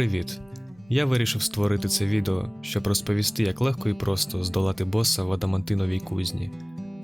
Привіт! Я вирішив створити це відео, щоб розповісти, як легко і просто здолати боса в адамантиновій кузні.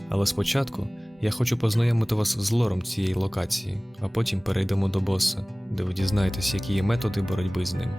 Але спочатку я хочу познайомити вас з лором цієї локації, а потім перейдемо до боса, де ви дізнаєтесь, які є методи боротьби з ним.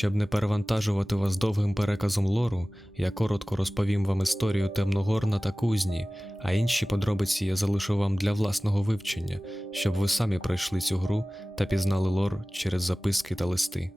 Щоб не перевантажувати вас довгим переказом лору, я коротко розповім вам історію Темногорна та кузні, а інші подробиці я залишу вам для власного вивчення, щоб ви самі пройшли цю гру та пізнали лор через записки та листи.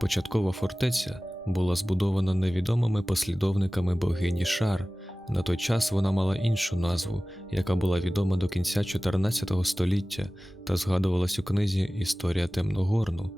Початкова фортеця була збудована невідомими послідовниками богині Шар. На той час вона мала іншу назву, яка була відома до кінця 14 століття та згадувалась у книзі Історія Темногорну.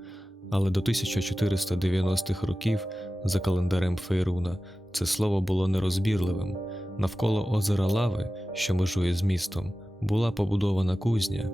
Але до 1490-х років за календарем Фейруна це слово було нерозбірливим. Навколо озера Лави, що межує з містом, була побудована кузня.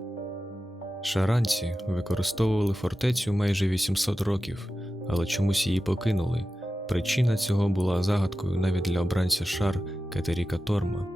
Шаранці використовували фортецю майже 800 років, але чомусь її покинули. Причина цього була загадкою навіть для обранця шар Кетеріка Торма.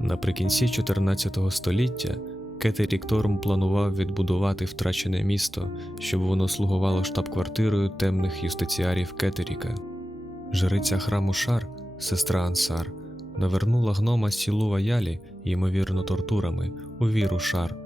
Наприкінці 14 століття Кетерік Торм планував відбудувати втрачене місто, щоб воно слугувало штаб-квартирою темних юстиціарів Кетеріка. Жриця храму Шар, сестра Ансар, навернула гнома Сілува Ялі, ймовірно, тортурами, у віру Шар.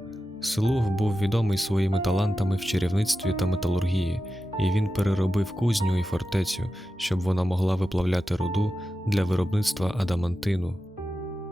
Силув був відомий своїми талантами в чарівництві та металургії, і він переробив кузню і фортецю, щоб вона могла виплавляти руду для виробництва адамантину.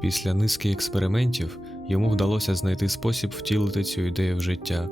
Після низки експериментів йому вдалося знайти спосіб втілити цю ідею в життя.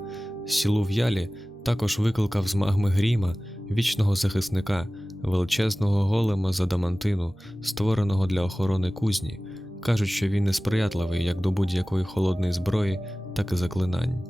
Сілу в Ялі також викликав з магми Гріма, вічного захисника, величезного голема з адамантину, створеного для охорони кузні. Кажуть, що він несприятливий як до будь-якої холодної зброї, так і заклинань.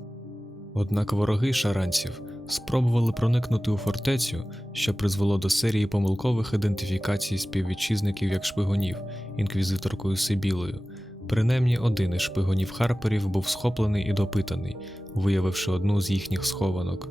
Однак вороги шаранців спробували проникнути у фортецю, що призвело до серії помилкових ідентифікацій співвітчизників як шпигунів інквізиторкою Сибілою. Принаймні один із шпигунів Харперів був схоплений і допитаний, виявивши одну з їхніх схованок.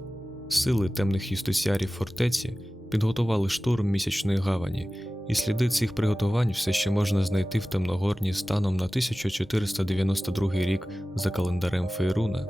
Сили темних юстиціарів фортеці підготували штурм місячної гавані, і сліди цих приготувань все ще можна знайти в Темногорні станом на 1492 рік за календарем Фейруна.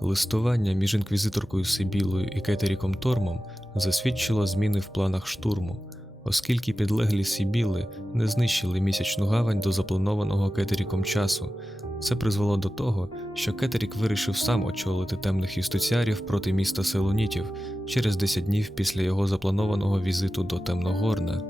Листування між інквізиторкою Сибілою і Кетеріком Тормом засвідчило зміни в планах штурму, оскільки підлеглі Сибіли не знищили місячну гавань до запланованого Кетеріком часу. Це призвело до того, що Кетерік вирішив сам очолити темних юстиціарів проти міста Селонітів через 10 днів після його запланованого візиту до Темногорна.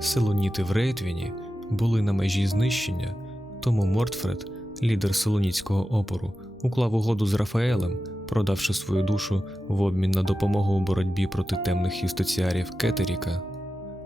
Селоніти в Рейтвіні були на межі знищення, тому Мортфред, лідер селоніцького опору, уклав угоду з Рафаелем, продавши свою душу в обмін на допомогу у боротьбі проти темних юстиціарів Кетеріка.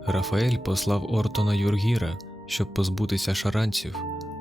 Рафаель послав Ортона Юргіра, щоб позбутися шаранців.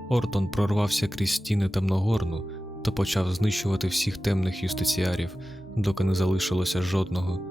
Ортон прорвався крізь стіни Темногорну та почав знищувати всіх темних юстиціарів, доки не залишилося жодного.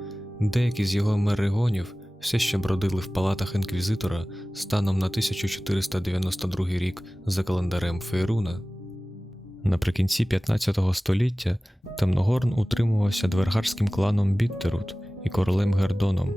Деякі з його мерегонів все ще бродили в палатах інквізитора станом на 1492 рік за календарем Фейруна. Наприкінці 15 століття Темногорн утримувався двергарським кланом Біттерут і королем Гердоном.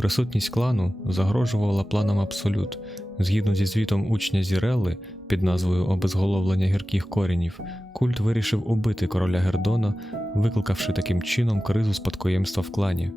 Присутність клану загрожувала планам Абсолют. Згідно зі звітом учня Зірелли під назвою Обезголовлення гірких коренів, культ вирішив убити короля Гердона, викликавши таким чином кризу спадкоємства в клані.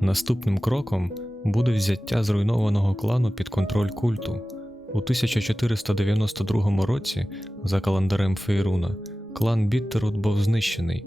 Наступним кроком буде взяття зруйнованого клану під контроль культу. У 1492 році, за календарем Фейруна, клан Біттерут був знищений,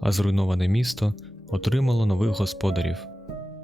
а зруйноване місто отримало нових господарів.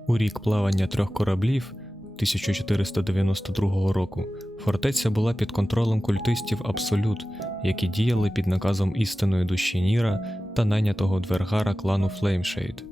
У рік плавання трьох кораблів 1492 року фортеця була під контролем культистів Абсолют, які діяли під наказом істинної душі Ніра та найнятого двергара клану Флеймшейд.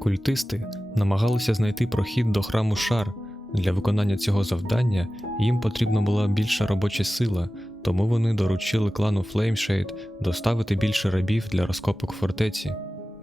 Культисти намагалися знайти прохід до храму Шар. Для виконання цього завдання їм потрібна була більша робоча сила, тому вони доручили клану Флеймшейд доставити більше рабів для розкопок фортеці.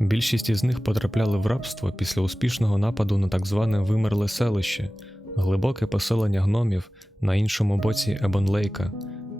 Більшість із них потрапляли в рабство після успішного нападу на так зване вимерле селище, глибоке поселення гномів на іншому боці Ебонлейка.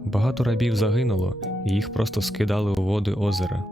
Багато рабів загинуло, і їх просто скидали у води озера.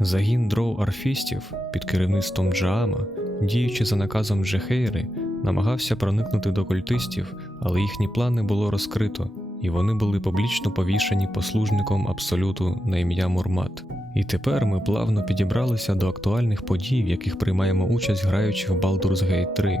Загін дроу арфістів під керівництвом Джаама, діючи за наказом Джехейри, намагався проникнути до культистів, але їхні плани було розкрито, і вони були публічно повішені послужником абсолюту на ім'я Мурмат. І тепер ми плавно підібралися до актуальних подій, в яких приймаємо участь, граючи в Baldur's Gate 3.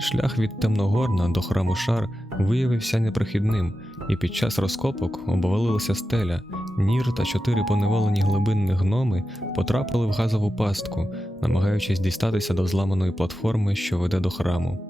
Шлях від Темногорна до храму Шар виявився непрохідним, і під час розкопок обвалилася стеля. Нір та чотири поневолені глибинні гноми потрапили в газову пастку, намагаючись дістатися до зламаної платформи, що веде до храму.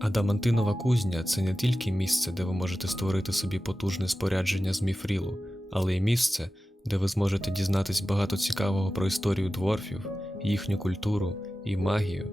Адамантинова кузня це не тільки місце, де ви можете створити собі потужне спорядження з міфрілу, але й місце, де ви зможете дізнатись багато цікавого про історію дворфів, їхню культуру і магію.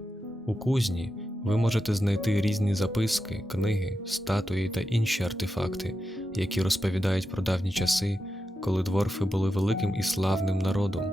У кузні ви можете знайти різні записки, книги, статуї та інші артефакти, які розповідають про давні часи, коли дворфи були великим і славним народом,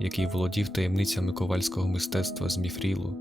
який володів таємницями ковальського мистецтва з міфрілу.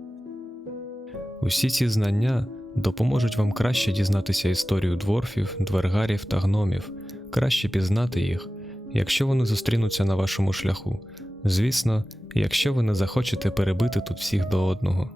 Усі ці знання допоможуть вам краще дізнатися історію дворфів, двергарів та гномів, краще пізнати їх, якщо вони зустрінуться на вашому шляху. Звісно, якщо ви не захочете перебити тут всіх до одного.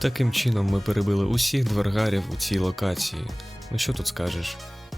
Таким чином ми перебили усіх двергарів у цій локації. Ну що тут скажеш?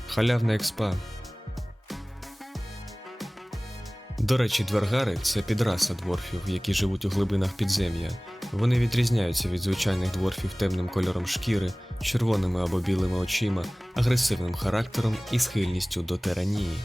Халявна експа. До речі, двергари це підраса дворфів, які живуть у глибинах підзем'я. Вони відрізняються від звичайних дворфів темним кольором шкіри, червоними або білими очима, агресивним характером і схильністю до тиранії.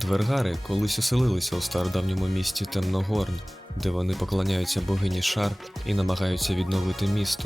Двергари колись оселилися у стародавньому місті Темногорн, де вони поклоняються богині Шар і намагаються відновити місто.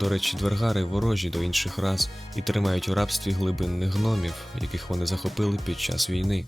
До речі, двергари ворожі до інших рас і тримають у рабстві глибинних гномів, яких вони захопили під час війни.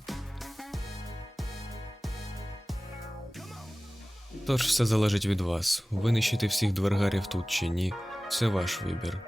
Тож все залежить від вас, винищити всіх двергарів тут чи ні, це ваш вибір.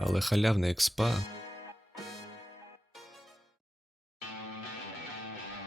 Але халявна експа.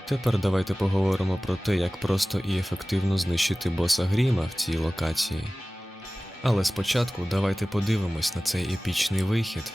Тепер давайте поговоримо про те, як просто і ефективно знищити боса Гріма в цій локації. Але спочатку давайте подивимось на цей епічний вихід.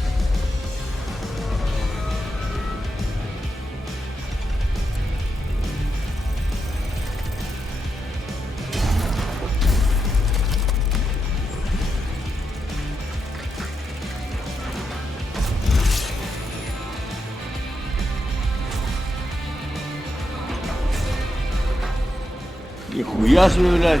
Собі, блядь.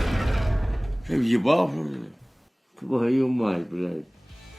В'їбав, що? Твою мать, блядь.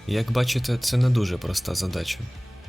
Як бачите, це не дуже проста задача.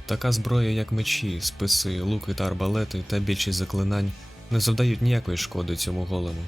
Така зброя, як мечі, списи, луки та арбалети та більшість заклинань не завдають ніякої шкоди цьому голему.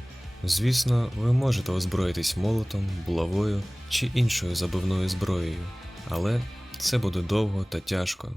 Звісно, ви можете озброїтись молотом, булавою чи іншою забивною зброєю, але це буде довго та тяжко.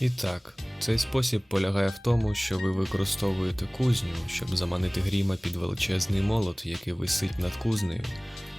І так, Цей спосіб полягає в тому, що ви використовуєте кузню, щоб заманити гріма під величезний молот, який висить над кузнею,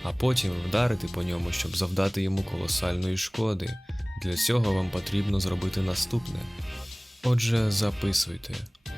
а потім вдарити по ньому, щоб завдати йому колосальної шкоди. Для цього вам потрібно зробити наступне. Отже, записуйте.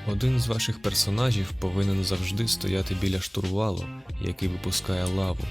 Один з ваших персонажів повинен завжди стояти біля штурвалу, який випускає лаву,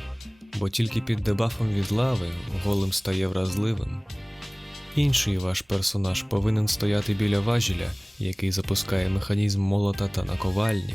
бо тільки під дебафом від лави голем стає вразливим. Інший ваш персонаж повинен стояти біля важіля, який запускає механізм молота та наковальні.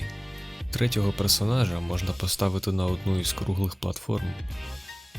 Третього персонажа можна поставити на одну із круглих платформ.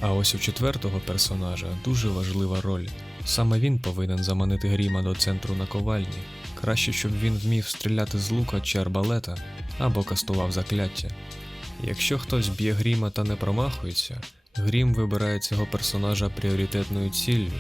А ось у четвертого персонажа дуже важлива роль. Саме він повинен заманити гріма до центру наковальні. Краще, щоб він вмів стріляти з лука чи арбалета або кастував закляття. Якщо хтось б'є гріма та не промахується, грім вибирає цього персонажа пріоритетною ціллю.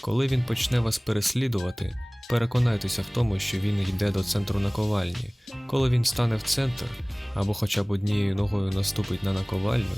Коли він почне вас переслідувати, переконайтеся в тому, що він йде до центру наковальні. Коли він стане в центр або хоча б однією ногою наступить на наковальню,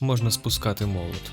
можна спускати молот.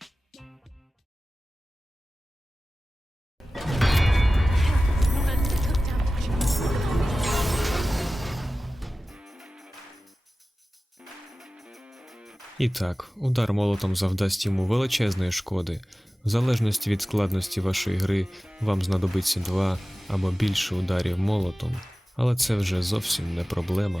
І так, удар молотом завдасть йому величезної шкоди. В залежності від складності вашої гри вам знадобиться два або більше ударів молотом, але це вже зовсім не проблема.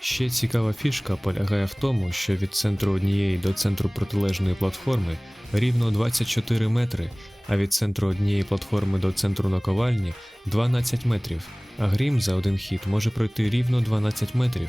Ще цікава фішка полягає в тому, що від центру однієї до центру протилежної платформи рівно 24 метри, а від центру однієї платформи до центру наковальні 12 метрів, а грім за один хід може пройти рівно 12 метрів,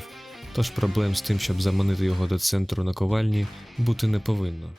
тож проблем з тим, щоб заманити його до центру наковальні, бути не повинно.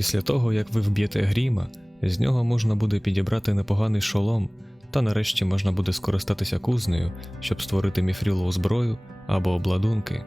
Після того, як ви вб'єте гріма, з нього можна буде підібрати непоганий шолом, та нарешті можна буде скористатися кузнею, щоб створити міфрілову зброю або обладунки.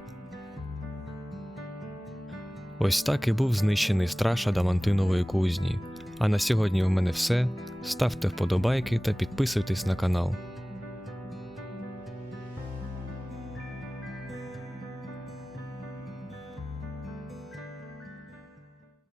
Ось так і був знищений страж адамантинової кузні. А на сьогодні у мене все. Ставте вподобайки та підписуйтесь на канал.